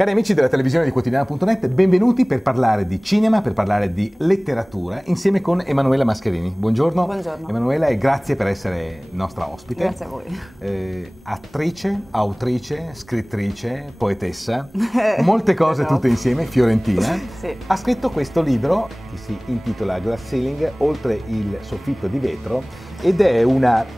Cari amici della televisione di quotidiana.net, benvenuti per parlare di cinema, per parlare di letteratura, insieme con Emanuela Mascherini. Buongiorno. Buongiorno. Emanuela e grazie per essere nostra ospite. Grazie a voi. Eh, attrice, autrice, scrittrice, poetessa, molte cose tutte insieme, fiorentina. Sì. Ha scritto questo libro che si intitola Glass Ceiling, oltre il soffitto di vetro, ed è una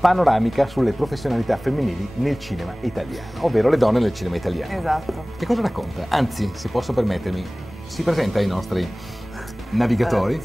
panoramica sulle professionalità femminili nel cinema italiano, ovvero le donne nel cinema italiano. Esatto. Che cosa racconta? Anzi, se posso permettermi, si presenta ai nostri navigatori.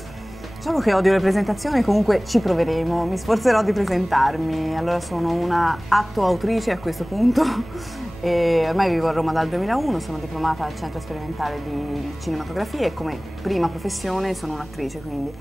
Diciamo che odio le presentazioni, comunque ci proveremo, mi sforzerò di presentarmi. Allora sono una atto-autrice a questo punto e ormai vivo a Roma dal 2001, sono diplomata al Centro Sperimentale di Cinematografia e come prima professione sono un'attrice quindi.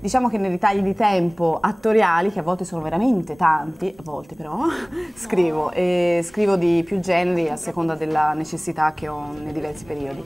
Diciamo che nei ritagli di tempo attoriali, che a volte sono veramente tanti, a volte però, scrivo e scrivo di più generi a seconda della necessità che ho nei diversi periodi.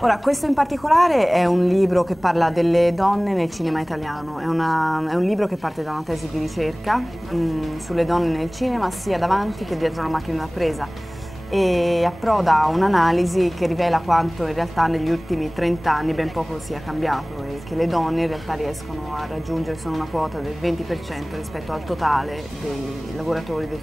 Ora, questo in particolare è un libro che parla delle donne nel cinema italiano, è, una, è un libro che parte da una tesi di ricerca mh, mm, sulle donne nel cinema sia davanti che dietro la macchina da presa e approda a un'analisi che rivela quanto in realtà negli ultimi 30 anni ben poco sia cambiato e che le donne in realtà riescono a raggiungere solo una quota del 20% rispetto al totale dei lavoratori del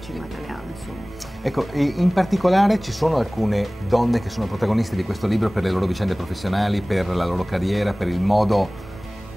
cinema italiano. Insomma. Ecco, in particolare ci sono alcune donne che sono protagoniste di questo libro per le loro vicende professionali, per la loro carriera, per il modo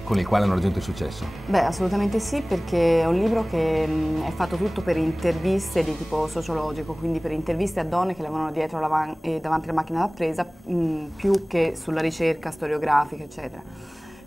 con il quale hanno raggiunto il successo? Beh, assolutamente sì, perché è un libro che è fatto tutto per interviste di tipo sociologico, quindi per interviste a donne che lavorano dietro e davanti alla macchina da presa, più che sulla ricerca storiografica, eccetera.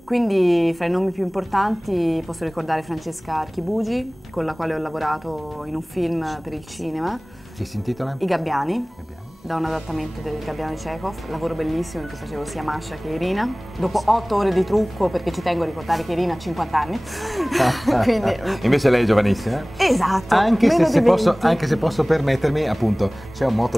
Quindi fra i nomi più importanti posso ricordare Francesca Archibugi, con la quale ho lavorato in un film per il cinema. Che si intitola? I Gabbiani. Gabbiani da un adattamento del Gabbiano di Chekhov, lavoro bellissimo in cui facevo sia Masha che Irina, dopo otto ore di trucco perché ci tengo a ricordare che Irina ha 50 anni. Quindi, Invece lei è giovanissima. Esatto. Anche se, se posso, anche se, posso, permettermi, appunto, c'è un moto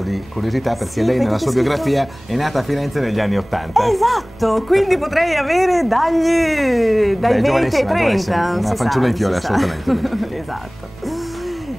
di curiosità perché sì, lei perché nella sua biografia è nata a Firenze negli anni 80. Esatto, quindi potrei avere dagli, dai Beh, 20 ai 30. Una fanciulla in fiore, assolutamente. esatto.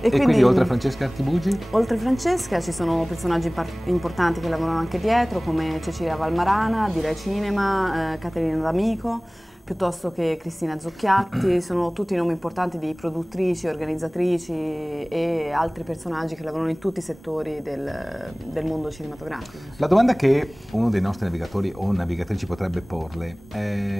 E, e quindi, quindi, oltre a Francesca Artibugi? Oltre a Francesca ci sono personaggi importanti che lavorano anche dietro, come Cecilia Valmarana, di Rai Cinema, eh, Caterina D'Amico, piuttosto che Cristina Zucchiatti, sono tutti nomi importanti di produttrici, organizzatrici e altri personaggi che lavorano in tutti i settori del, del mondo cinematografico. La domanda che uno dei nostri navigatori o navigatrici potrebbe porle è,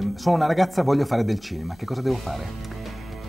sono una ragazza, voglio fare del cinema, che cosa devo fare?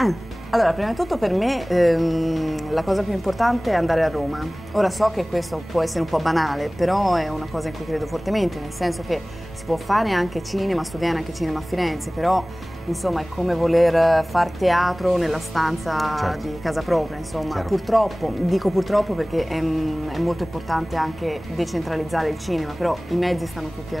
Ah, allora, prima di tutto per me ehm, la cosa più importante è andare a Roma. Ora so che questo può essere un po' banale, però è una cosa in cui credo fortemente, nel senso che si può fare anche cinema, studiare anche cinema a Firenze, però insomma è come voler far teatro nella stanza certo. di casa propria, insomma. Chiaro. Purtroppo, dico purtroppo perché è, è molto importante anche decentralizzare il cinema, però i mezzi stanno tutti a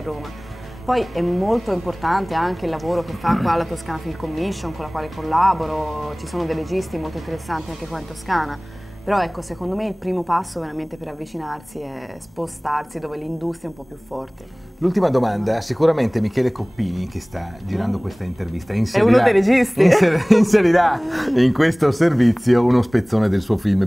Roma. Poi è molto importante anche il lavoro che fa qua la Toscana Film Commission con la quale collaboro, ci sono dei registi molto interessanti anche qua in Toscana. Però ecco, secondo me il primo passo veramente per avvicinarsi è spostarsi dove l'industria è un po' più forte. L'ultima domanda, sicuramente Michele Coppini che sta girando mm. questa intervista inserirà, è uno dei registi. inserirà in questo servizio uno spezzone del suo film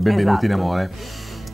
Benvenuti esatto. in amore.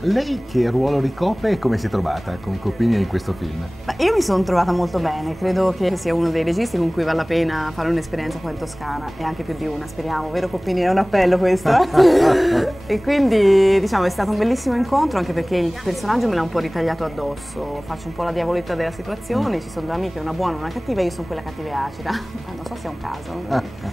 Lei che ruolo ricopre e come si è trovata con Coppini in questo film? Beh, io mi sono trovata molto bene, credo che sia uno dei registi con cui vale la pena fare un'esperienza qua in Toscana e anche più di una, speriamo, vero Coppini? È un appello questo. e quindi diciamo è stato un bellissimo incontro anche perché il personaggio me l'ha un po' ritagliato addosso, faccio un po' la diavoletta della situazione, mm. ci sono due amiche, una buona e una cattiva io sono quella cattiva e acida. non so se è un caso.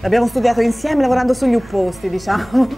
L'abbiamo studiato insieme lavorando sugli opposti, diciamo.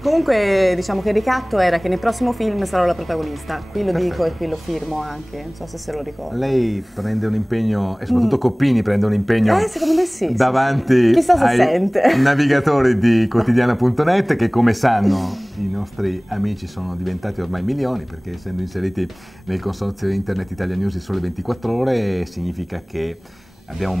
Comunque diciamo che il ricatto era che nel prossimo film sarò la protagonista, qui lo Perfetto. dico e qui lo firmo anche, non so se se lo ricordo. Lei prende un impegno, e soprattutto mm. Coppini prende un impegno eh, secondo me sì, davanti sì. ai sente. navigatori di quotidiana.net che come sanno i nostri amici sono diventati ormai milioni perché essendo inseriti nel consorzio Internet Italia News di sole 24 ore significa che abbiamo un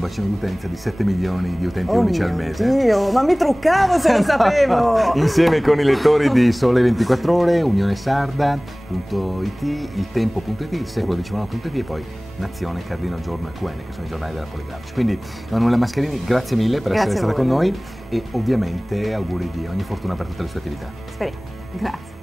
bacino d'utenza di 7 milioni di utenti oh unici al mese. Dio, ma mi truccavo se lo sapevo! Insieme con i lettori di Sole 24 Ore, Unione Sarda.it, Il Tempo.it, Il Secolo XIX.it e poi Nazione, Cardino, Giorno e QN, che sono i giornali della Poligrafici. Quindi Emanuela Mascherini, grazie mille per grazie essere stata con noi e ovviamente auguri di ogni fortuna per tutte le sue attività. Speriamo, grazie.